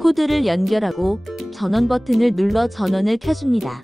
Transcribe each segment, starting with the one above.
코드를 연결하고 전원 버튼을 눌러 전원을 켜줍니다.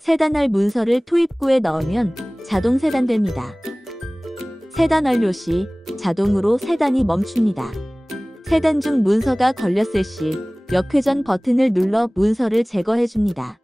세단할 문서를 투입구에 넣으면 자동 세단됩니다. 세단 완료 시 자동으로 세단이 멈춥니다. 세단 중 문서가 걸렸을 시몇회전 버튼을 눌러 문서를 제거해 줍니다.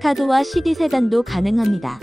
카드와 CD 세단도 가능합니다.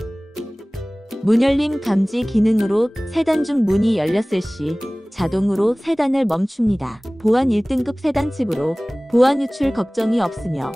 문열림 감지 기능으로 세단 중 문이 열렸을 시 자동으로 세단을 멈춥니다. 보안 1등급 세단칩으로 보안 유출 걱정이 없으며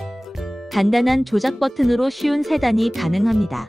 간단한 조작 버튼으로 쉬운 세단이 가능합니다.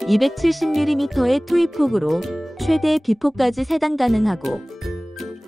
270mm의 투입폭으로 최대 비폭까지 세단 가능하고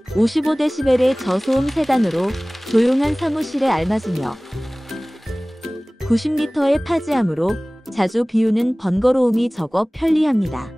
55dB의 저소음 세단으로 조용한 사무실에 알맞으며 90리터의 파지함으로 자주 비우는 번거로움이 적어 편리합니다.